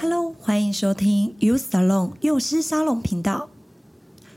Hello，欢迎收听 Youth Salon 幼师沙龙频道。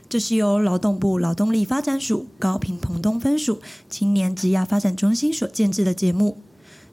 这是由劳动部劳动力发展署高屏澎东分署青年职涯发展中心所建制的节目，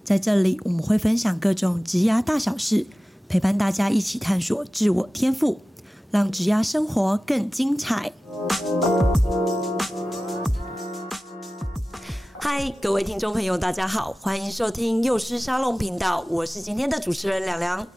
在这里我们会分享各种职涯大小事，陪伴大家一起探索自我天赋，让职涯生活更精彩。嗨，各位听众朋友，大家好，欢迎收听幼师沙龙频道，我是今天的主持人梁梁。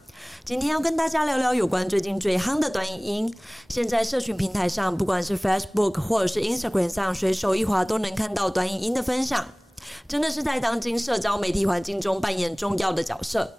今天要跟大家聊聊有关最近最夯的短影音。现在社群平台上，不管是 Facebook 或者是 Instagram 上，随手一滑都能看到短影音的分享，真的是在当今社交媒体环境中扮演重要的角色。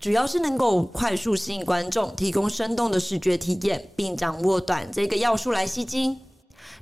主要是能够快速吸引观众，提供生动的视觉体验，并掌握短这个要素来吸睛。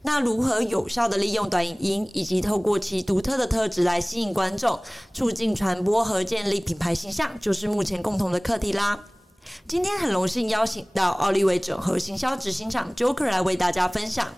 那如何有效地利用短影音，以及透过其独特的特质来吸引观众，促进传播和建立品牌形象，就是目前共同的课题啦。今天很荣幸邀请到奥利维整合行销执行长 Joker 来为大家分享。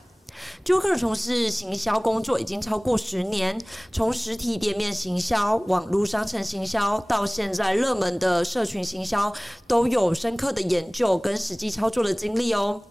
Joker 从事行销工作已经超过十年，从实体店面行销、网络商城行销，到现在热门的社群行销，都有深刻的研究跟实际操作的经历哦。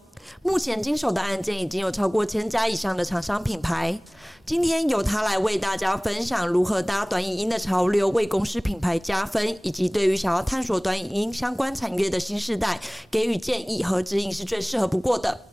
目前经手的案件已经有超过千家以上的厂商品牌。今天由他来为大家分享如何搭短影音的潮流，为公司品牌加分，以及对于想要探索短影音相关产业的新世代给予建议和指引是最适合不过的。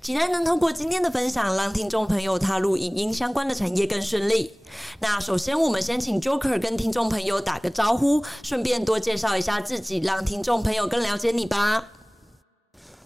期待能通过今天的分享，让听众朋友踏入影音相关的产业更顺利。那首先，我们先请 Joker 跟听众朋友打个招呼，顺便多介绍一下自己，让听众朋友更了解你吧。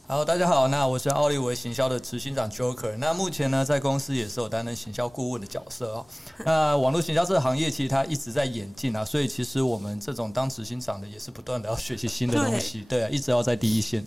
好，大家好，那我是奥利维行销的执行长 Joker。那目前呢，在公司也是有担任行销顾问的角色哦。那网络行销这个行业其实它一直在演进啊，所以其实我们这种当执行长的也是不断的要学习新的东西，对，对啊，一直要在第一线。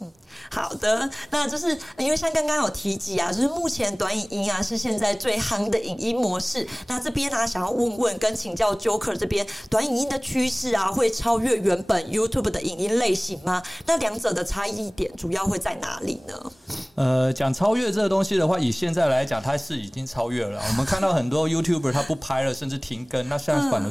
嗯，好的，那就是因为像刚刚有提及啊，就是目前短影音啊是现在最夯的影音模式。那这边呢，想要问问跟请教 Joker 这边，短影音的趋势啊，会超越原本 YouTube 的影音类型吗？那两者的差异点主要会在哪里呢？呃，讲超越这个东西的话，以现在来讲，它是已经超越了。我们看到很多 YouTuber 他不拍了，甚至停更，那现在反而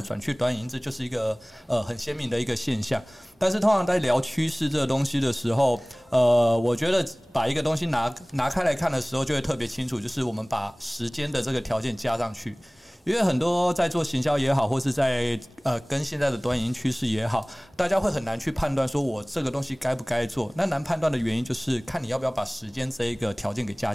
转去短影音，这就是一个呃很鲜明的一个现象。但是通常在聊趋势这个东西的时候，呃，我觉得把一个东西拿拿开来看的时候，就会特别清楚，就是我们把时间的这个条件加上去，因为很多在做行销也好，或是在呃跟现在的短影音趋势也好，大家会很难去判断说我这个东西该不该做。那难判断的原因就是看你要不要把时间这一个条件给加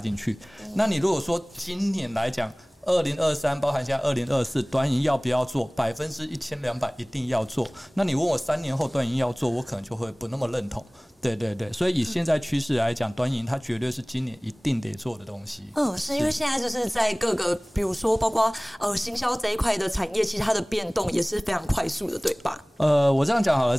进去。那你如果说今年来讲，二零二三包含现在二零二四端银要不要做？百分之一千两百一定要做。那你问我三年后端银要做，我可能就会不那么认同。对对对，所以以现在趋势来讲，端银它绝对是今年一定得做的东西。嗯，是因为现在就是在各个，比如说包括呃行销这一块的产业，其实它的变动也是非常快速的，对吧？呃，我这样讲好了，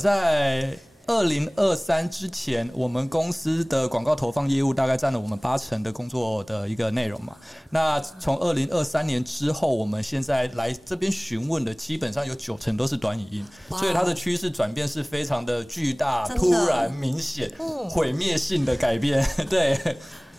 在。二零二三之前，我们公司的广告投放业务大概占了我们八成的工作的一个内容嘛。那从二零二三年之后，我们现在来这边询问的，基本上有九成都是短语音，所以它的趋势转变是非常的巨大、突然、明显、毁灭性的改变。对。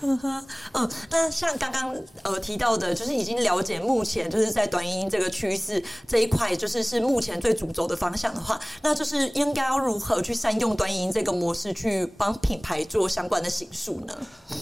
嗯哼，嗯，那像刚刚呃提到的，就是已经了解目前就是在短影音这个趋势这一块，就是是目前最主轴的方向的话，那就是应该要如何去善用短影音这个模式去帮品牌做相关的形塑呢？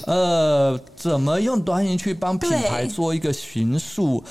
呃，怎么用短影音去帮品牌做一个形塑？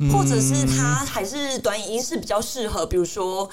嗯、或者是它还是短影音是比较适合，比如说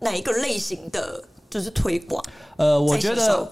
哪一个类型的？就是推广，呃，我觉得，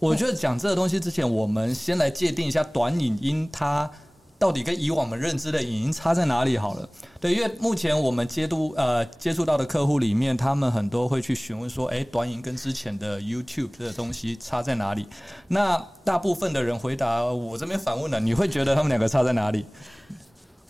我觉得讲这个东西之前，我们先来界定一下短影音它到底跟以往我们认知的影音差在哪里好了。对，因为目前我们接触呃接触到的客户里面，他们很多会去询问说，哎，短影跟之前的 YouTube 这个东西差在哪里？那大部分的人回答我这边反问了，你会觉得他们两个差在哪里？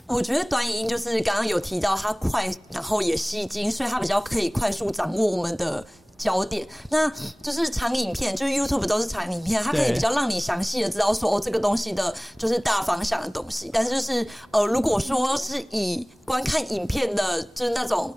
我觉得短影音就是刚刚有提到它快，然后也吸睛，所以它比较可以快速掌握我们的。焦点，那就是长影片，就是 YouTube 都是长影片，它可以比较让你详细的知道说哦，这个东西的就是大方向的东西。但是就是呃，如果说是以观看影片的，就是那种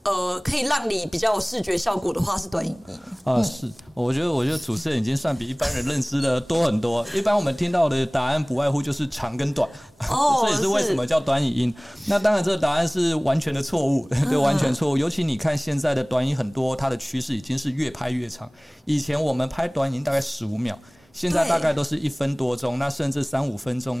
呃，可以让你比较有视觉效果的话，是短影音。啊，是，我觉得，我觉得主持人已经算比一般人认知的多很多。一般我们听到的答案不外乎就是长跟短，哦，这也是为什么叫短影音。那当然，这个答案是完全的错误，对，完全错误。尤其你看现在的短影很多，它的趋势已经是越拍越长。以前我们拍短影大概十五秒，现在大概都是一分多钟，那甚至三五分钟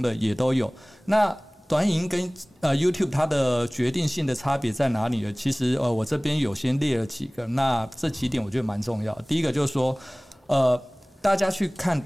的也都有。那短影跟呃 YouTube 它的决定性的差别在哪里呢？其实呃我这边有先列了几个，那这几点我觉得蛮重要。第一个就是说，呃大家去看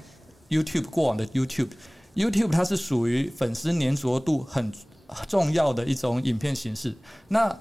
YouTube 过往的 YouTube，YouTube 它是属于粉丝粘着度很重要的一种影片形式。那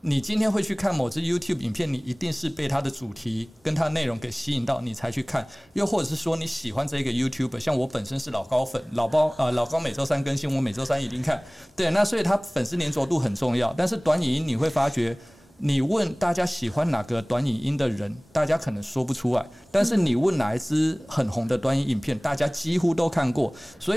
你今天会去看某支 YouTube 影片，你一定是被它的主题跟它内容给吸引到，你才去看。又或者是说你喜欢这个 YouTube，像我本身是老高粉，老包啊、呃、老高每周三更新，我每周三一定看。对，那所以它粉丝黏着度很重要。但是短影音你会发觉，你问大家喜欢哪个短影音的人，大家可能说不出来。但是你问哪一支很红的短影影片，大家几乎都看过。所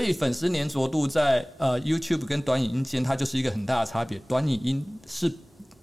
以粉丝黏着度在呃 YouTube 跟短影音间，它就是一个很大的差别。短影音是。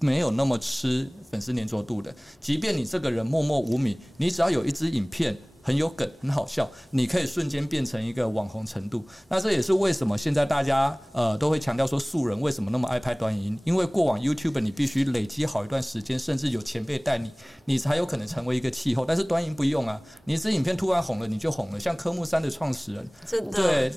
没有那么吃粉丝黏着度的，即便你这个人默默无名，你只要有一支影片。很有梗，很好笑，你可以瞬间变成一个网红程度。那这也是为什么现在大家呃都会强调说素人为什么那么爱拍短影音？因为过往 YouTube 你必须累积好一段时间，甚至有前辈带你，你才有可能成为一个气候。但是短影不用啊，你一支影片突然红了，你就红了。像科目三的创始人，真的对，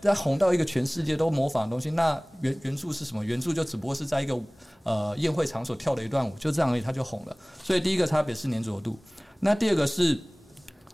他红到一个全世界都模仿的东西。那原原著是什么？原著就只不过是在一个呃宴会场所跳了一段舞，就这样而已，他就红了。所以第一个差别是黏着度，那第二个是。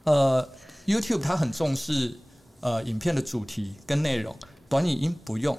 呃，YouTube 它很重视呃影片的主题跟内容，短影音不用，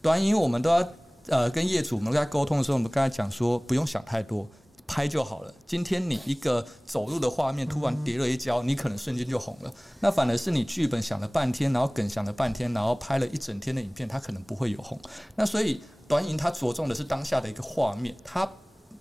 短影音我们都要呃跟业主我们在沟通的时候，我们刚才讲说不用想太多，拍就好了。今天你一个走路的画面突然跌了一跤，你可能瞬间就红了。那反而是你剧本想了半天，然后梗想了半天，然后拍了一整天的影片，它可能不会有红。那所以短影它着重的是当下的一个画面，它。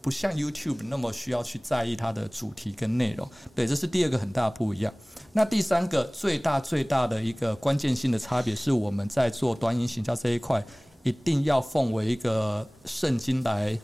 不像 YouTube 那么需要去在意它的主题跟内容，对，这是第二个很大的不一样。那第三个最大最大的一个关键性的差别是，我们在做短影行销这一块，一定要奉为一个圣经来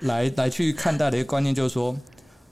来来去看待的一个观念，就是说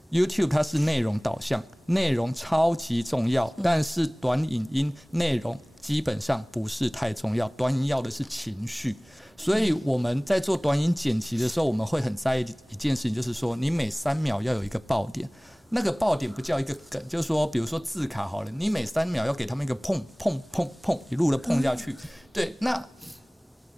，YouTube 它是内容导向，内容超级重要，但是短影音内容基本上不是太重要，短影要的是情绪。所以我们在做短影剪辑的时候，我们会很在意一件事情，就是说你每三秒要有一个爆点。那个爆点不叫一个梗，就是说，比如说字卡好了，你每三秒要给他们一个碰碰碰碰，一路的碰下去。对，那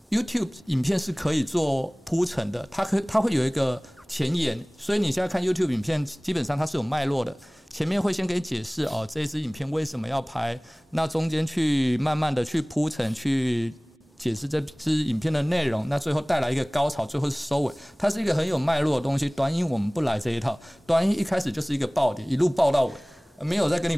YouTube 影片是可以做铺陈的，它可它会有一个前言，所以你现在看 YouTube 影片，基本上它是有脉络的，前面会先给解释哦，这一支影片为什么要拍，那中间去慢慢的去铺陈去。解释这支影片的内容，那最后带来一个高潮，最后是收尾。它是一个很有脉络的东西。短影我们不来这一套，短影一开始就是一个爆点，一路爆到尾，没有再跟你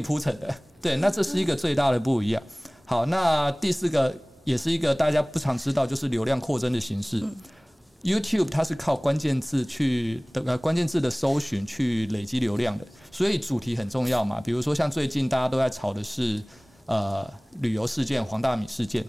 铺陈的。对，那这是一个最大的不一样。好，那第四个也是一个大家不常知道，就是流量扩增的形式。YouTube 它是靠关键字去的呃关键字的搜寻去累积流量的，所以主题很重要嘛。比如说像最近大家都在炒的是呃旅游事件、黄大米事件。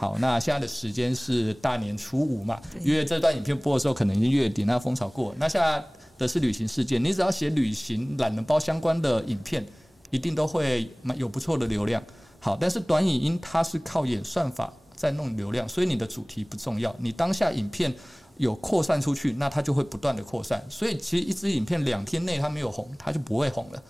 好，那现在的时间是大年初五嘛？因为这段影片播的时候可能已经月底，那风潮过。那现在的是旅行事件，你只要写旅行懒人包相关的影片，一定都会有不错的流量。好，但是短影音它是靠演算法在弄流量，所以你的主题不重要，你当下影片有扩散出去，那它就会不断的扩散。所以其实一支影片两天内它没有红，它就不会红了。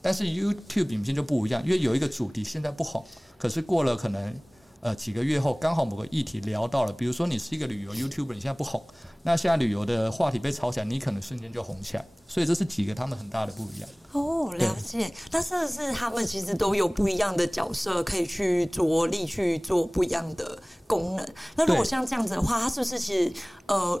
但是 YouTube 影片就不一样，因为有一个主题现在不红，可是过了可能。呃，几个月后刚好某个议题聊到了，比如说你是一个旅游 YouTuber，你现在不红，那现在旅游的话题被炒起来，你可能瞬间就红起来。所以这是几个他们很大的不一样。哦，了解。但是是他们其实都有不一样的角色，可以去着力去做不一样的功能。那如果像这样子的话，它是不是其实呃，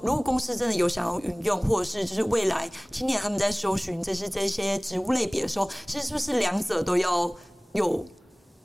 如果公司真的有想要运用，或者是就是未来青年他们在搜寻这些这些职务类别的时候，其实是不是两者都要有？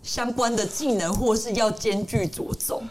相关的技能，或是要兼具着重。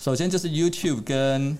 首先就是 YouTube 跟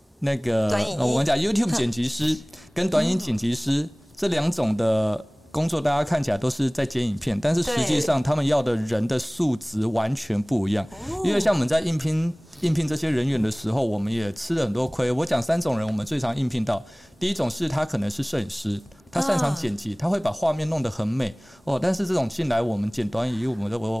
那个，呃、我们讲 YouTube 剪辑师跟短影剪辑师这两种的工作，大家看起来都是在剪影片，但是实际上他们要的人的素质完全不一样。因为像我们在应聘应聘这些人员的时候，我们也吃了很多亏。我讲三种人，我们最常应聘到，第一种是他可能是摄影师，他擅长剪辑，他会把画面弄得很美哦。但是这种进来我们剪短语，我们的我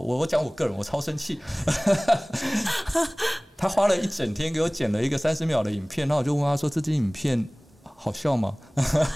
我我讲我个人，我超生气。他花了一整天给我剪了一个三十秒的影片，然后我就问他说：“这支影片好笑吗？”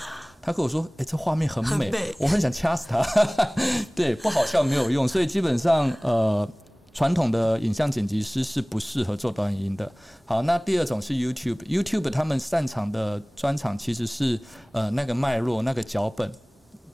他跟我说：“哎、欸，这画面很美，很我很想掐死他。”对，不好笑没有用，所以基本上呃。传统的影像剪辑师是不适合做短影音的。好，那第二种是 YouTube，YouTube 他们擅长的专长其实是呃那个脉络、那个脚本，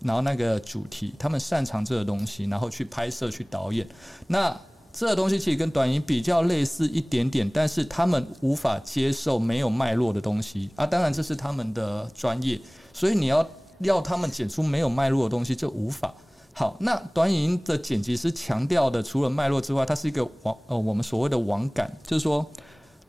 然后那个主题，他们擅长这个东西，然后去拍摄、去导演。那这个东西其实跟短影音比较类似一点点，但是他们无法接受没有脉络的东西啊。当然这是他们的专业，所以你要要他们剪出没有脉络的东西，就无法。好，那短影音的剪辑师强调的，除了脉络之外，它是一个网呃，我们所谓的网感，就是说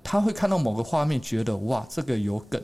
他会看到某个画面，觉得哇，这个有梗。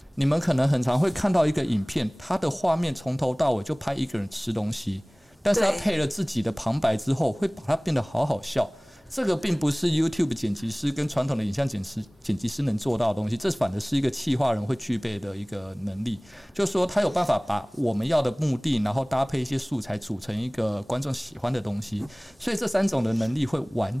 你们可能很常会看到一个影片，它的画面从头到尾就拍一个人吃东西，但是他配了自己的旁白之后，会把它变得好好笑。这个并不是 YouTube 剪辑师跟传统的影像剪辑剪辑师能做到的东西，这反而是一个企划人会具备的一个能力。就是说，他有办法把我们要的目的，然后搭配一些素材，组成一个观众喜欢的东西。所以这三种的能力会完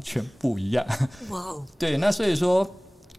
全不一样。哇哦！对，那所以说，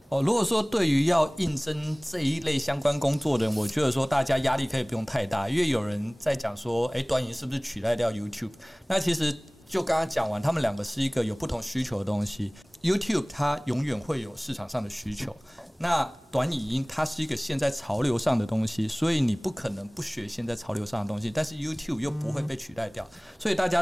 哦，如果说对于要应征这一类相关工作的人，我觉得说大家压力可以不用太大，因为有人在讲说，哎，短影是不是取代掉 YouTube？那其实。就刚刚讲完，他们两个是一个有不同需求的东西。YouTube 它永远会有市场上的需求，那短影音它是一个现在潮流上的东西，所以你不可能不学现在潮流上的东西。但是 YouTube 又不会被取代掉，所以大家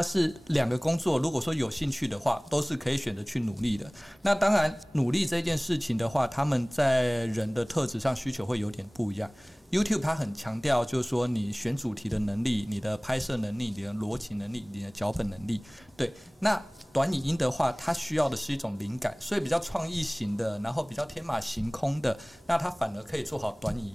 是两个工作。如果说有兴趣的话，都是可以选择去努力的。那当然，努力这件事情的话，他们在人的特质上需求会有点不一样。YouTube 它很强调，就是说你选主题的能力、你的拍摄能力、你的逻辑能力、你的脚本能力。对，那短影音的话，它需要的是一种灵感，所以比较创意型的，然后比较天马行空的，那它反而可以做好短影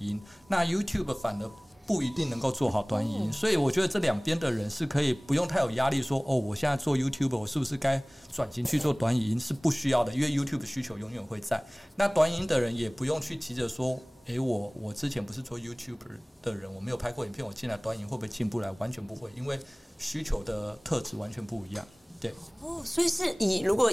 音。那 YouTube 反而不一定能够做好短影音，所以我觉得这两边的人是可以不用太有压力，说哦，我现在做 YouTube，我是不是该转型去做短影音？是不需要的，因为 YouTube 需求永远会在。那短影音的人也不用去急着说。诶，我我之前不是做 YouTube 的人，我没有拍过影片，我进来端影会不会进不来？完全不会，因为需求的特质完全不一样。对哦，所以是以如果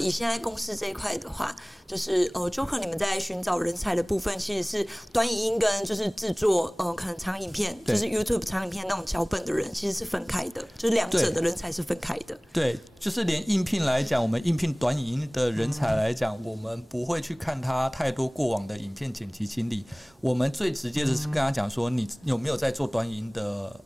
以现在公司这一块的话，就是呃，Joker 你们在寻找人才的部分，其实是短影音跟就是制作呃，可能长影片，就是 YouTube 长影片那种脚本的人，其实是分开的，就是两者的人才是分开的。对，就是连应聘来讲，我们应聘短影音的人才来讲，我们不会去看他太多过往的影片剪辑经历，我们最直接的是跟他讲说，你有没有在做短影音的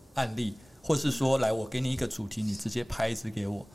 案例，或是说来我给你一个主题，你直接拍一支给我。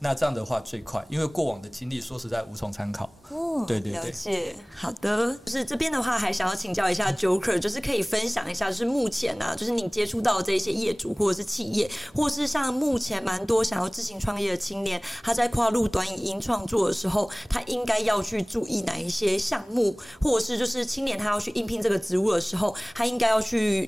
对，那这样的话最快，因为过往的经历说实在无从参考。哦，对对对，了解。好的，就是这边的话，还想要请教一下 Joker，就是可以分享一下，就是目前呢、啊，就是你接触到的这些业主或者是企业，或是像目前蛮多想要自行创业的青年，他在跨入短影音创作的时候，他应该要去注意哪一些项目，或者是就是青年他要去应聘这个职务的时候，他应该要去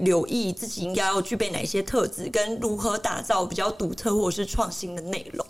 留意自己应该要具备哪一些特质，跟如何打造比较独特或者是创新的内容。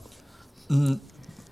嗯，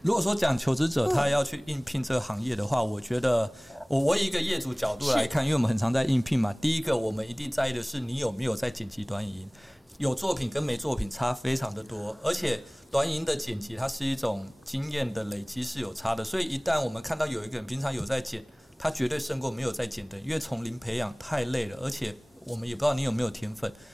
如果说讲求职者他要去应聘这个行业的话，我觉得我我以一个业主角度来看，因为我们很常在应聘嘛。第一个，我们一定在意的是你有没有在剪辑短影音，有作品跟没作品差非常的多，而且短影音的剪辑它是一种经验的累积是有差的，所以一旦我们看到有一个人平常有在剪，他绝对胜过没有在剪的，因为从零培养太累了，而且。我们也不知道你有没有天分，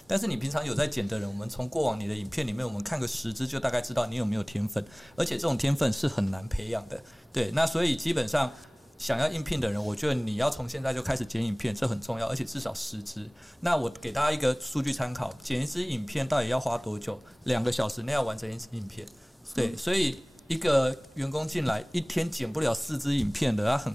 但是你平常有在剪的人，我们从过往你的影片里面，我们看个十支就大概知道你有没有天分，而且这种天分是很难培养的。对，那所以基本上想要应聘的人，我觉得你要从现在就开始剪影片，这很重要，而且至少十支。那我给大家一个数据参考，剪一支影片到底要花多久？两个小时内要完成一支影片。对，所以。一个员工进来一天剪不了四支影片的，他很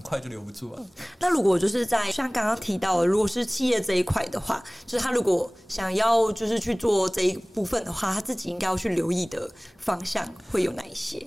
快就留不住了。那如果就是在像刚刚提到的，如果是企业这一块的话，就是他如果想要就是去做这一部分的话，他自己应该要去留意的方向会有哪一些？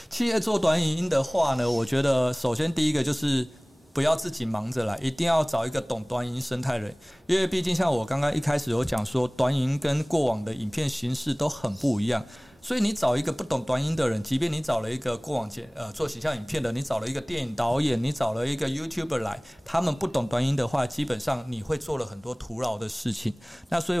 企业做短影音的话呢，我觉得首先第一个就是不要自己忙着来，一定要找一个懂短影音生态的人，因为毕竟像我刚刚一开始有讲说，短影音跟过往的影片形式都很不一样。所以你找一个不懂短音的人，即便你找了一个过往剪呃做形象影片的，你找了一个电影导演，你找了一个 YouTuber 来，他们不懂短音的话，基本上你会做了很多徒劳的事情。那所以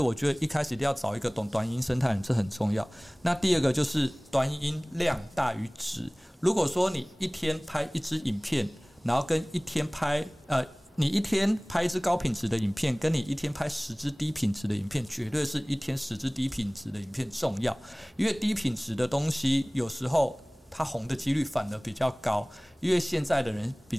我觉得一开始一定要找一个懂短音生态人，这很重要。那第二个就是短音量大于值。如果说你一天拍一支影片，然后跟一天拍呃。你一天拍一支高品质的影片，跟你一天拍十支低品质的影片，绝对是一天十支低品质的影片重要。因为低品质的东西有时候它红的几率反而比较高，因为现在的人比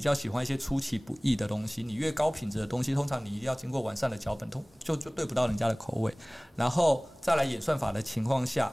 较喜欢一些出其不意的东西。你越高品质的东西，通常你一定要经过完善的脚本，通就就对不到人家的口味。然后再来演算法的情况下，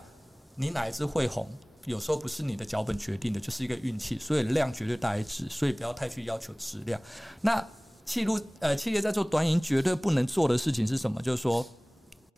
你哪一支会红，有时候不是你的脚本决定的，就是一个运气。所以量绝对大于质，所以不要太去要求质量。那记录呃，企业在做短影绝对不能做的事情是什么？就是说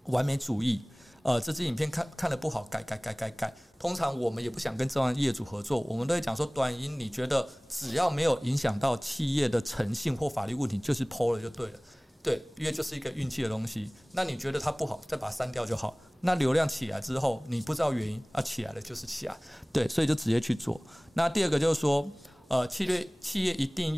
完美主义。呃，这支影片看看的不好，改改改改改。通常我们也不想跟这样业主合作，我们都会讲说，短影你觉得只要没有影响到企业的诚信或法律问题，就是 PO 了就对了。对，因为就是一个运气的东西。那你觉得它不好，再把它删掉就好。那流量起来之后，你不知道原因啊，起来了就是起来。对，所以就直接去做。那第二个就是说。呃，企业企业一定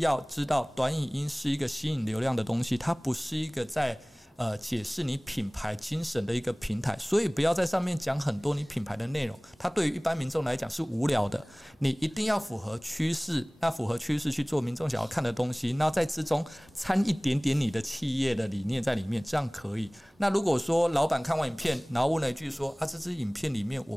要知道，短影音是一个吸引流量的东西，它不是一个在呃解释你品牌精神的一个平台，所以不要在上面讲很多你品牌的内容，它对于一般民众来讲是无聊的。你一定要符合趋势，那符合趋势去做民众想要看的东西，那在之中掺一点点你的企业的理念在里面，这样可以。那如果说老板看完影片，然后问了一句说啊，这支影片里面我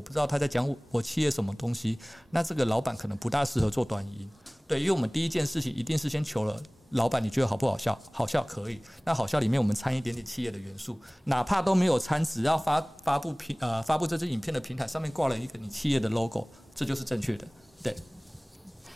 不知道他在讲我我企业什么东西，那这个老板可能不大适合做短影音。对，因为我们第一件事情一定是先求了老板，你觉得好不好笑？好笑可以。那好笑里面我们掺一点点企业的元素，哪怕都没有掺，只要发发布平呃发布这支影片的平台上面挂了一个你企业的 logo，这就是正确的。对。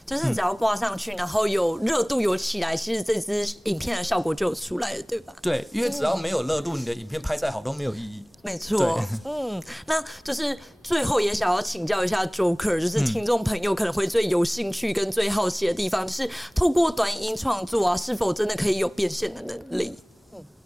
就是只要挂上去，然后有热度有起来，其实这支影片的效果就有出来了，对吧？对，因为只要没有热度，你的影片拍再好都没有意义。没错，嗯，那就是最后也想要请教一下 Joker，就是听众朋友可能会最有兴趣跟最好奇的地方，就是透过短影音创作啊，是否真的可以有变现的能力？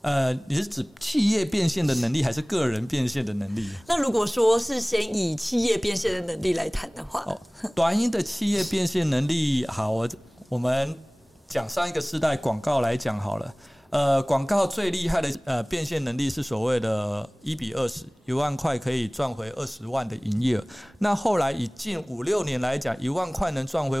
呃，你是指企业变现的能力，还是个人变现的能力？那如果说是先以企业变现的能力来谈的话，哦，短影的企业变现能力，好，我我们讲上一个时代广告来讲好了。呃，广告最厉害的呃变现能力是所谓的一比二十，一万块可以赚回二十万的营业额。那后来以近五六年来讲，一万块能赚回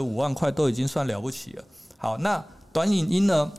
五万块都已经算了不起了。好，那短影音呢？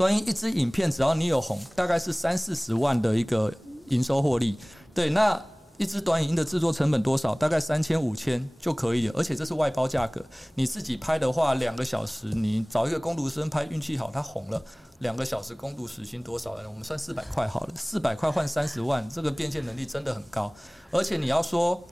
短影一支影片，只要你有红，大概是三四十万的一个营收获利。对，那一支短影的制作成本多少？大概三千五千就可以了，而且这是外包价格。你自己拍的话，两个小时，你找一个工读生拍，运气好他红了，两个小时工读时薪多少呢？我们算四百块好了，四百块换三十万，这个变现能力真的很高。而且你要说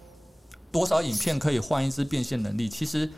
多少影片可以换一支变现能力？其实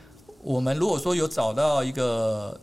我们如果说有找到一个。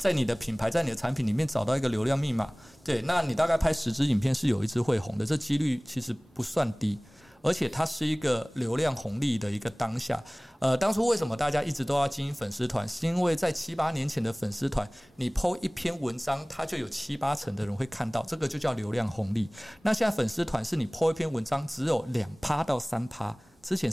在你的品牌，在你的产品里面找到一个流量密码，对，那你大概拍十支影片是有一支会红的，这几率其实不算低，而且它是一个流量红利的一个当下。呃，当初为什么大家一直都要经营粉丝团？是因为在七八年前的粉丝团，你 PO 一篇文章，它就有七八成的人会看到，这个就叫流量红利。那现在粉丝团是你 PO 一篇文章只有两趴到三趴，之前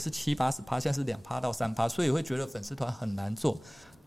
是七八十趴，现在是两趴到三趴，所以会觉得粉丝团很难做。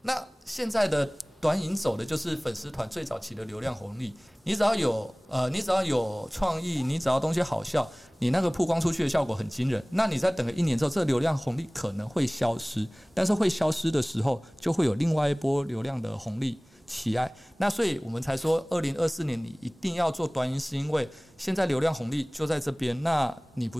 那现在的。短影走的就是粉丝团最早期的流量红利。你只要有呃，你只要有创意，你只要东西好笑，你那个曝光出去的效果很惊人。那你再等个一年之后，这个流量红利可能会消失，但是会消失的时候，就会有另外一波流量的红利起来。那所以我们才说，二零二四年你一定要做短影，是因为现在流量红利就在这边。那你不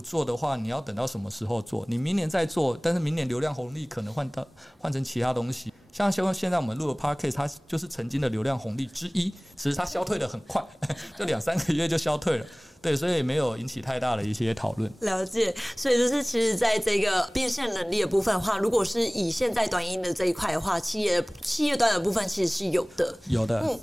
做的话，你要等到什么时候做？你明年再做，但是明年流量红利可能换到换成其他东西。像像现在我们录的 Podcast，它就是曾经的流量红利之一，其实它消退的很快，就两三个月就消退了。对，所以也没有引起太大的一些讨论。了解，所以就是其实在这个变现能力的部分的话，如果是以现在短音的这一块的话，企业企业端的部分其实是有的。有的。嗯，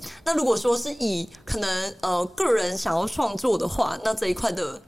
那如果说是以可能呃个人想要创作的话，那这一块的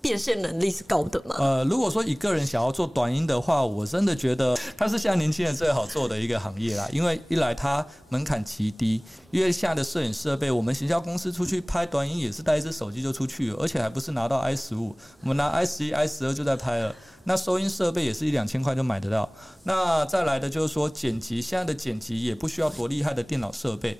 变现能力是高的吗？呃，如果说一个人想要做短音的话，我真的觉得它是现在年轻人最好做的一个行业啦。因为一来它门槛极低，因为现在的摄影设备，我们行销公司出去拍短音也是带一只手机就出去，而且还不是拿到 I 十五，我们拿 I 十一、I 十二就在拍了。那收音设备也是一两千块就买得到。那再来的就是说剪辑，现在的剪辑也不需要多厉害的电脑设备，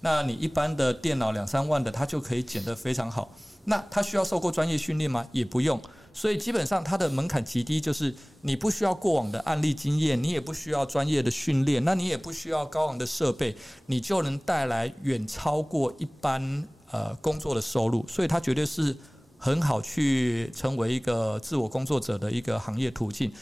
那你一般的电脑两三万的，它就可以剪得非常好。那他需要受过专业训练吗？也不用，所以基本上它的门槛极低，就是你不需要过往的案例经验，你也不需要专业的训练，那你也不需要高昂的设备，你就能带来远超过一般呃工作的收入，所以它绝对是很好去成为一个自我工作者的一个行业途径。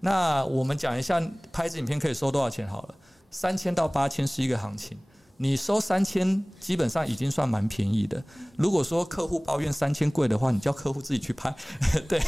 那我们讲一下拍子影片可以收多少钱好了，三千到八千是一个行情。你收三千，基本上已经算蛮便宜的。如果说客户抱怨三千贵的话，你叫客户自己去拍。对，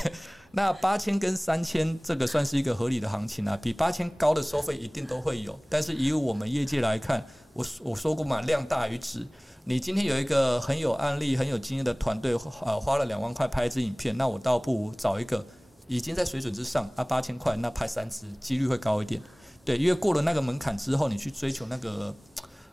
那八千跟三千这个算是一个合理的行情啊，比八千高的收费一定都会有。但是以我们业界来看，我我说过嘛，量大于质。你今天有一个很有案例、很有经验的团队，呃，花了两万块拍一支影片，那我倒不如找一个已经在水准之上，啊，八千块那拍三支，几率会高一点。对，因为过了那个门槛之后，你去追求那个。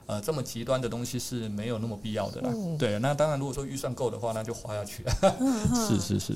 呃，这么极端的东西是没有那么必要的啦。嗯、对，那当然，如果说预算够的话，那就花下去 是是是。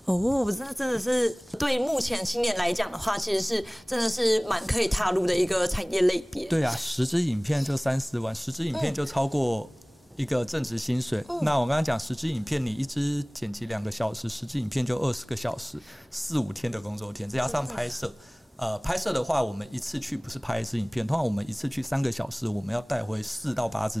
哦，这真的是对目前青年来讲的话，其实是真的是蛮可以踏入的一个产业类别。对啊，十支影片就三十万，十支影片就超过一个正职薪水。嗯、那我刚刚讲十支影片，你一支剪辑两个小时，十支影片就二十个小时，四五天的工作天，再加上拍摄。呃，拍摄的话，我们一次去不是拍一支影片，通常我们一次去三个小时，我们要带回四到八支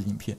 影片，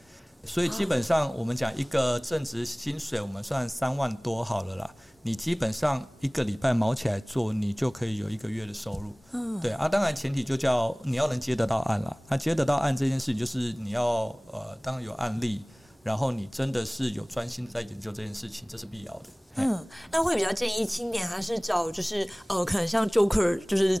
所以基本上我们讲一个正职薪水，我们算三万多好了啦。你基本上一个礼拜卯起来做，你就可以有一个月的收入。嗯，对啊，当然前提就叫你要能接得到案啦。那接得到案这件事情，就是你要呃，当然有案例，然后你真的是有专心在研究这件事情，这是必要的。嗯，那会比较建议青年还是找就是呃，可能像 Joker 就是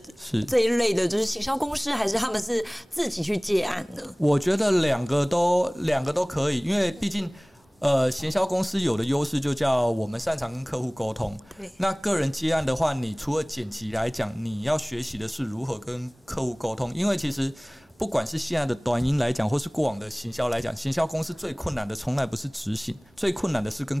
是这一类的，就是行销公司，还是他们是自己去接案呢？我觉得两个都两个都可以，因为毕竟呃，行销公司有的优势就叫我们擅长跟客户沟通。对。那个人接案的话，你除了剪辑来讲，你要学习的是如何跟客户沟通，因为其实。不管是现在的短音来讲，或是过往的行销来讲，行销公司最困难的从来不是执行，最困难的是跟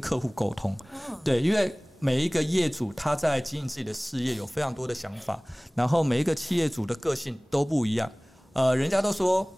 客户沟通。对，因为每一个业主他在经营自己的事业有非常多的想法，然后每一个企业主的个性都不一样。呃，人家都说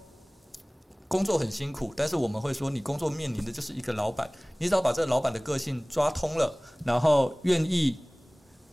工作很辛苦，但是我们会说，你工作面临的就是一个老板，你只要把这个老板的个性抓通了，然后愿意。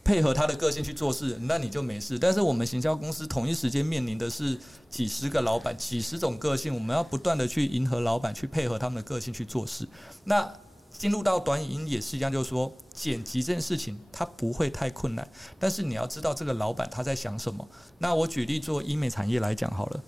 配合他的个性去做事，那你就没事。但是我们行销公司同一时间面临的是几十个老板、几十种个性，我们要不断的去迎合老板，去配合他们的个性去做事。那进入到短影音也是一样，就是说剪辑这件事情它不会太困难，但是你要知道这个老板他在想什么。那我举例做医美产业来讲好了，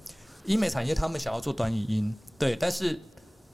医美产业他们想要做短影音，对，但是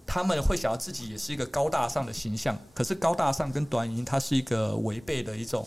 他们会想要自己也是一个高大上的形象，可是高大上跟短影音它是一个违背的一种。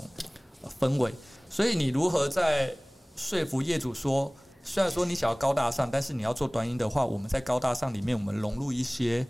氛围，所以你如何在说服业主说，虽然说你想要高大上，但是你要做短音的话，我们在高大上里面，我们融入一些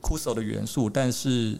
酷手的元素，但是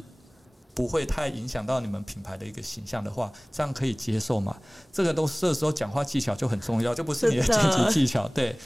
不会太影响到你们品牌的一个形象的话，这样可以接受吗？这个都是这时候讲话技巧就很重要，就不是你的剪辑技巧，对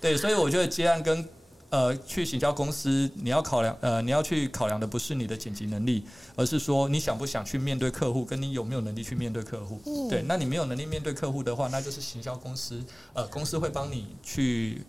对，所以我觉得接案跟。呃，去行销公司，你要考量，呃，你要去考量的不是你的剪辑能力，而是说你想不想去面对客户，跟你有没有能力去面对客户。嗯。对，那你没有能力面对客户的话，那就是行销公司，呃，公司会帮你去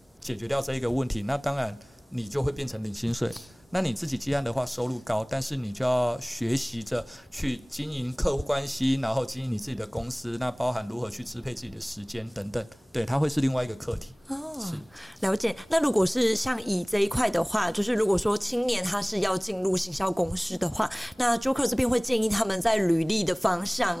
解决掉这一个问题。那当然，你就会变成领薪水。那你自己接案的话，收入高，但是你就要学习着去经营客户关系，然后经营你自己的公司，那包含如何去支配自己的时间等等，对，它会是另外一个课题。哦，是了解。那如果是像乙这一块的话，就是如果说青年他是要进入行销公司的话，那 Joker 这边会建议他们在履历的方向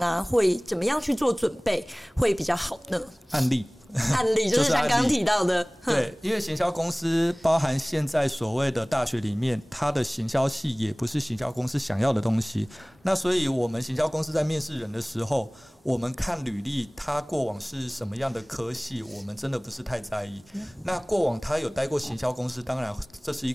啊，会怎么样去做准备会比较好呢？案例。案例 就是像刚刚提到的，对，因为行销公司包含现在所谓的大学里面，它的行销系也不是行销公司想要的东西。那所以，我们行销公司在面试人的时候，我们看履历，他过往是什么样的科系，我们真的不是太在意。那过往他有待过行销公司，当然这是一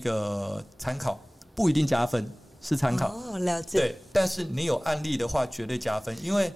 个参考，不一定加分。是参考。哦，了解。对，但是你有案例的话，绝对加分，因为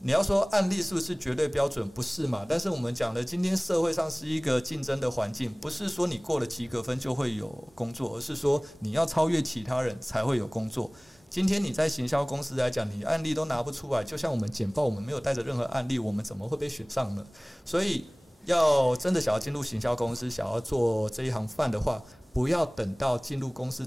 你要说案例是不是绝对标准？不是嘛？但是我们讲的，今天社会上是一个竞争的环境，不是说你过了及格分就会有工作，而是说你要超越其他人才会有工作。今天你在行销公司来讲，你案例都拿不出来，就像我们简报，我们没有带着任何案例，我们怎么会被选上呢？所以，要真的想要进入行销公司，想要做这一行饭的话，不要等到进入公司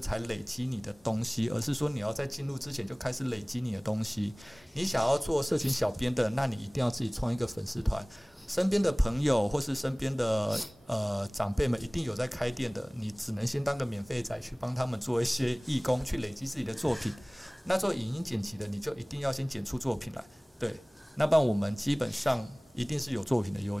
才累积你的东西，而是说你要在进入之前就开始累积你的东西。你想要做社群小编的，那你一定要自己创一个粉丝团。身边的朋友或是身边的呃长辈们一定有在开店的，你只能先当个免费仔去帮他们做一些义工，去累积自己的作品。那做影音剪辑的，你就一定要先剪出作品来。对，那不然我们基本上。一定是有作品的优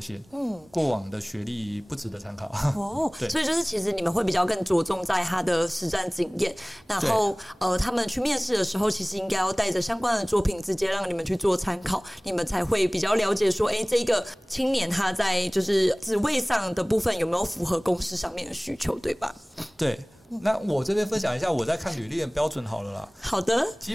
先，嗯，过往的学历不值得参考哦。对，所以就是其实你们会比较更着重在他的实战经验，然后呃，他们去面试的时候，其实应该要带着相关的作品，直接让你们去做参考，你们才会比较了解说，哎，这个青年他在就是职位上的部分有没有符合公司上面的需求，对吧？对，那我这边分享一下我在看履历的标准好了啦。好的，基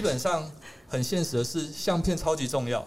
本上很现实的是，相片超级重要。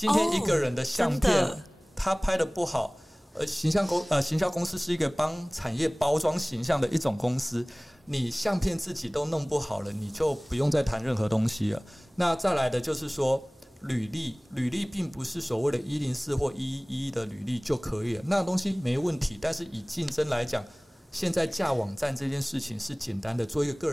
今天一个人的相片，哦、他拍的不好，呃，形象公呃行销公司是一个帮产业包装形象的一种公司，你相片自己都弄不好了，你就不用再谈任何东西了。那再来的就是说，履历，履历并不是所谓的一零四或一一一的履历就可以了，那东西没问题。但是以竞争来讲，现在架网站这件事情是简单的，做一个个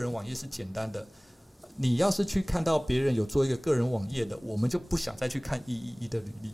人网页是简单的。你要是去看到别人有做一个个人网页的，我们就不想再去看一一一的履历，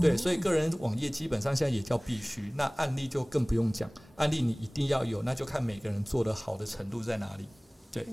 对，所以个人网页基本上现在也叫必须。那案例就更不用讲，案例你一定要有，那就看每个人做的好的程度在哪里。对，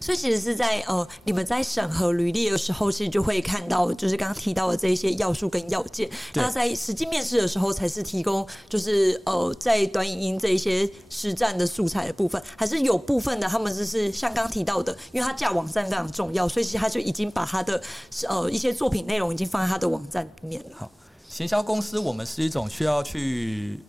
所以其实是在呃，你们在审核履历的时候，其实就会看到，就是刚刚提到的这一些要素跟要件。那在实际面试的时候，才是提供就是呃，在短影音这一些实战的素材的部分，还是有部分的，他们就是像刚提到的，因为他架网站非常重要，所以其实他就已经把他的呃一些作品内容已经放在他的网站里面了。好，行销公司我们是一种需要去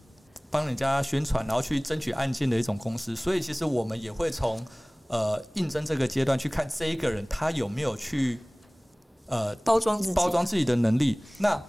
帮人家宣传，然后去争取案件的一种公司，所以其实我们也会从。呃，应征这个阶段去看这一个人他有没有去呃包装包装自己的能力，那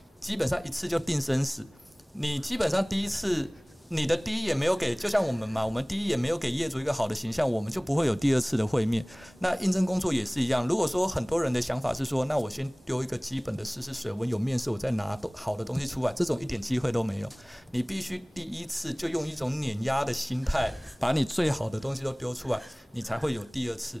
基本上一次就定生死。你基本上第一次。你的第一眼没有给，就像我们嘛，我们第一眼没有给业主一个好的形象，我们就不会有第二次的会面。那应征工作也是一样。如果说很多人的想法是说，那我先丢一个基本的试试水温，有面试我再拿好的东西出来，这种一点机会都没有。你必须第一次就用一种碾压的心态，把你最好的东西都丢出来，你才会有第二次。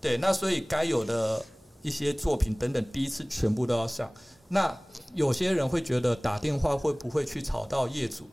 对，那所以该有的一些作品等等，第一次全部都要上。那有些人会觉得打电话会不会去吵到业主？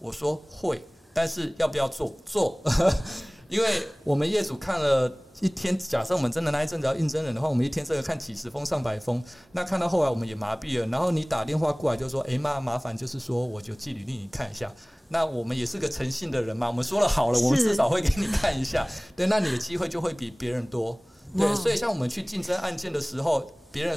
我说会，但是要不要做？做，因为我们业主看了一天，假设我们真的那一阵子要应征人的话，我们一天这个看几十封、上百封，那看到后来我们也麻痹了。然后你打电话过来就说：“哎妈，麻烦就是说，我就寄履历你看一下。”那我们也是个诚信的人嘛，我们说了好了，我们至少会给你看一下。对，那你的机会就会比别人多。对，所以像我们去竞争案件的时候。别人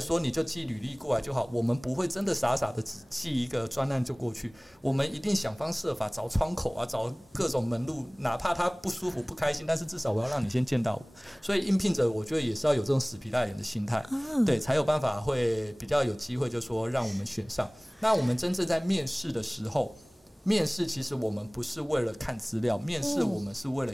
说你就寄履历过来就好，我们不会真的傻傻的只寄一个专案就过去，我们一定想方设法找窗口啊，找各种门路，哪怕他不舒服不开心，但是至少我要让你先见到我。所以应聘者我觉得也是要有这种死皮赖脸的心态，对，才有办法会比较有机会，就说让我们选上。那我们真正在面试的时候，面试其实我们不是为了看资料，面试我们是为了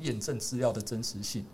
验证资料的真实性。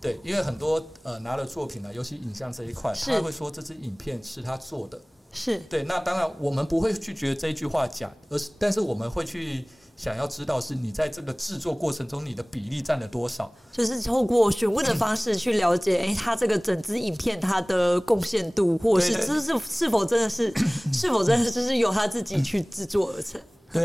对，因为很多呃拿了作品呢，尤其影像这一块，他会说这支影片是他做的，是对。那当然我们不会去觉得这一句话假，而是但是我们会去想要知道是你在这个制作过程中你的比例占了多少，就是透过询问的方式去了解，哎，他这个整支影片他的贡献度，或者是这是是否真的是 是否真的就是由他自己去制作而成。对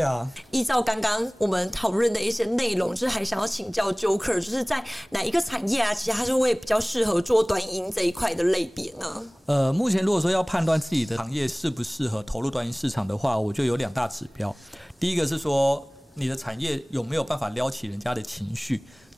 啊，依照刚刚我们讨论的一些内容，就是还想要请教 Joker，就是在哪一个产业啊，其实它就会比较适合做短影音这一块的类别呢？呃，目前如果说要判断自己的行业适不适合投入短音市场的话，我就有两大指标。第一个是说你的产业有没有办法撩起人家的情绪，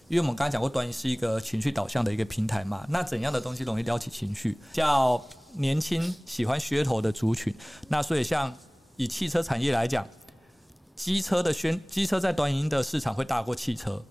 因为我们刚才讲过，短音是一个情绪导向的一个平台嘛。那怎样的东西容易撩起情绪？叫年轻喜欢噱头的族群。那所以像以汽车产业来讲。机车的宣，机车在短影音的市场会大过汽车，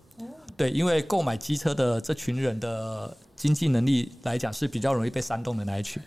对，因为购买机车的这群人的经济能力来讲是比较容易被煽动的那一群。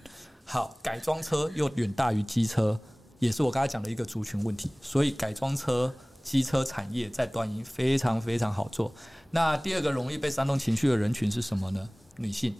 好，改装车又远大于机车，也是我刚才讲的一个族群问题。所以改装车、机车产业在短影非常非常好做。那第二个容易被煽动情绪的人群是什么呢？女性。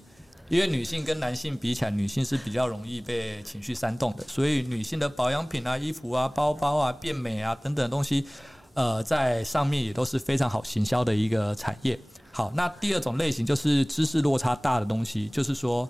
因为女性跟男性比起来，女性是比较容易被情绪煽动的，所以女性的保养品啊、衣服啊、包包啊、变美啊等等的东西，呃，在上面也都是非常好行销的一个产业。好，那第二种类型就是知识落差大的东西，就是说，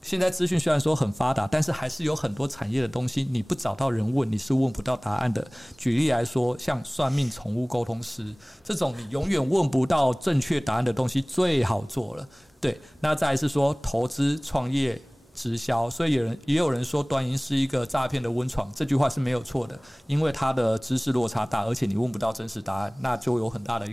现在资讯虽然说很发达，但是还是有很多产业的东西，你不找到人问，你是问不到答案的。举例来说，像算命、宠物沟通师这种，你永远问不到正确答案的东西，最好做了。对，那再来是说投资、创业、直销，所以有人也有人说短银是一个诈骗的温床，这句话是没有错的，因为它的知识落差大，而且你问不到真实答案，那就有很大的一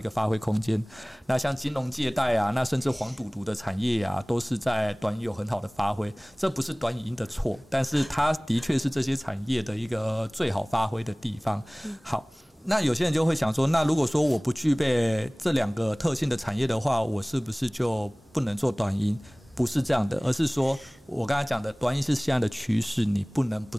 个发挥空间。那像金融借贷啊，那甚至黄赌毒的产业啊，都是在短银有很好的发挥，这不是短影音的错，但是它的确是这些产业的一个最好发挥的地方。好。那有些人就会想说，那如果说我不具备这两个特性的产业的话，我是不是就不能做短音？不是这样的，而是说我刚才讲的短音是现在的趋势，你不能不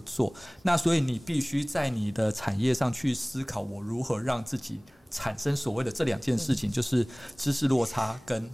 做。那所以你必须在你的产业上去思考，我如何让自己产生所谓的这两件事情，就是知识落差跟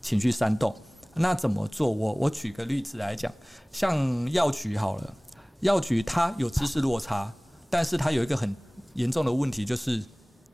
情绪煽动。那怎么做？我我举个例子来讲，像药局好了，药局它有知识落差，但是它有一个很严重的问题就是，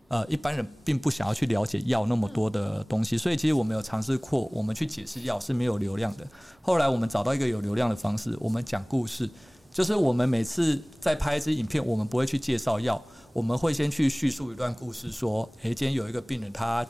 呃，一般人并不想要去了解药那么多的东西，所以其实我们有尝试过，我们去解释药是没有流量的。后来我们找到一个有流量的方式，我们讲故事，就是我们每次在拍一支影片，我们不会去介绍药，我们会先去叙述一段故事，说，诶，今天有一个病人他。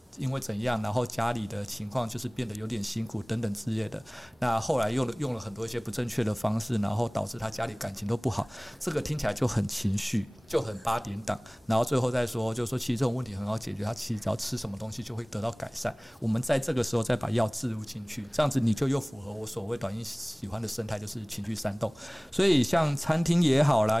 因为怎样，然后家里的情况就是变得有点辛苦等等之类的。那后来用了用了很多一些不正确的方式，然后导致他家里感情都不好。这个听起来就很情绪，就很八点档。然后最后再说，就是说其实这种问题很好解决，他其实只要吃什么东西就会得到改善。我们在这个时候再把药置入进去，这样子你就又符合我所谓短影喜欢的生态，就是情绪煽动。所以像餐厅也好啦，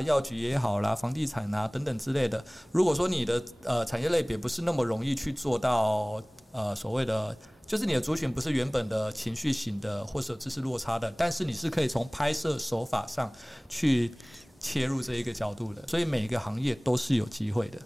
药局也好啦，房地产啊等等之类的，如果说你的呃产业类别不是那么容易去做到。哦呃，所谓的就是你的族群不是原本的情绪型的，或者知识落差的，但是你是可以从拍摄手法上去切入这一个角度的，所以每一个行业都是有机会的。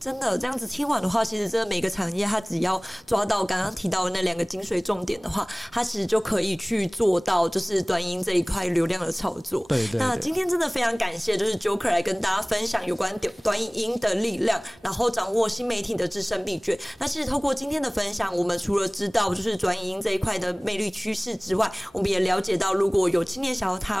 真的这样子听完的话，其实真的每个产业它只要抓到刚刚提到的那两个精髓重点的话，它其实就可以去做到就是短音这一块流量的操作。对对，对。那今天真的非常感谢，就是 Joker 来跟大家分享有关短影音的力量，然后掌握新媒体的制胜秘诀。那其实透过今天的分享，我们除了知道就是短影音这一块的魅力趋势之外，我们也了解到如果有青年想要踏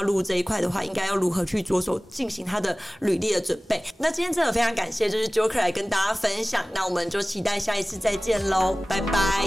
入这一块的话，应该要如何去着手进行他的履历的准备。那今天真的非常感谢，就是 Joker 来跟大家分享，那我们就期待下一次再见喽，拜拜。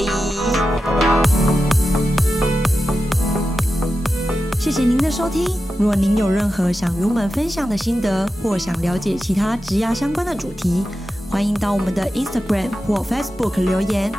谢谢您的收听。如果您有任何想与我们分享的心得，或想了解其他职涯相关的主题，欢迎到我们的 Instagram 或 Facebook 留言。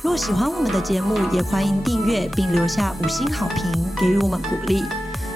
若喜欢我们的节目，也欢迎订阅并留下五星好评，给予我们鼓励。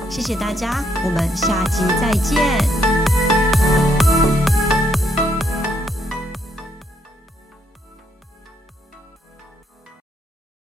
谢谢大家，我们下集再见。